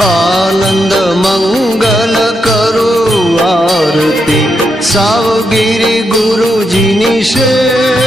આનંદ મંગલ કરું આરતી. સાવગીરી ગુરુજીની શ્રેષ્ઠ